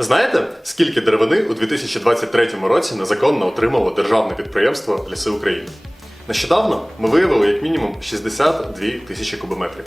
Знаєте, скільки деревини у 2023 році незаконно отримало державне підприємство Ліси України? Нещодавно ми виявили як мінімум 62 тисячі кубометрів.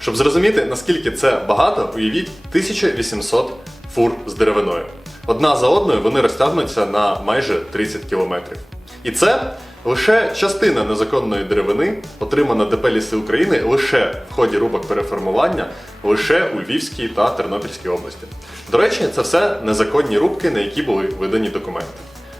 Щоб зрозуміти, наскільки це багато, уявіть 1800 фур з деревиною. Одна за одною вони розтягнуться на майже 30 кілометрів. І це лише частина незаконної деревини, отримана ДП Ліси України лише в ході рубок переформування, лише у Львівській та Тернопільській області. До речі, це все незаконні рубки, на які були видані документи.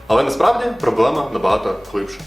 Але насправді проблема набагато глибша.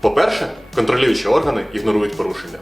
По-перше, контролюючі органи ігнорують порушення.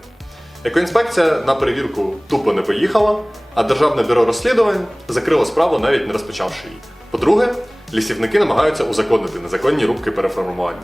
Екоінспекція на перевірку тупо не поїхала, а Державне бюро розслідувань закрило справу, навіть не розпочавши її. По-друге, лісівники намагаються узаконити незаконні рубки переформування.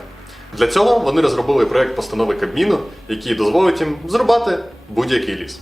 Для цього вони розробили проєкт постанови Кабміну, який дозволить їм зрубати будь-який ліс.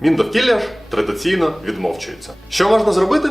Міндовкілля ж традиційно відмовчується. Що можна зробити?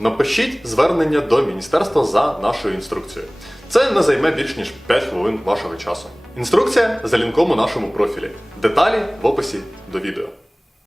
Напишіть звернення до міністерства за нашою інструкцією. Це не займе більш ніж 5 хвилин вашого часу. Інструкція за лінком у нашому профілі. Деталі в описі до відео.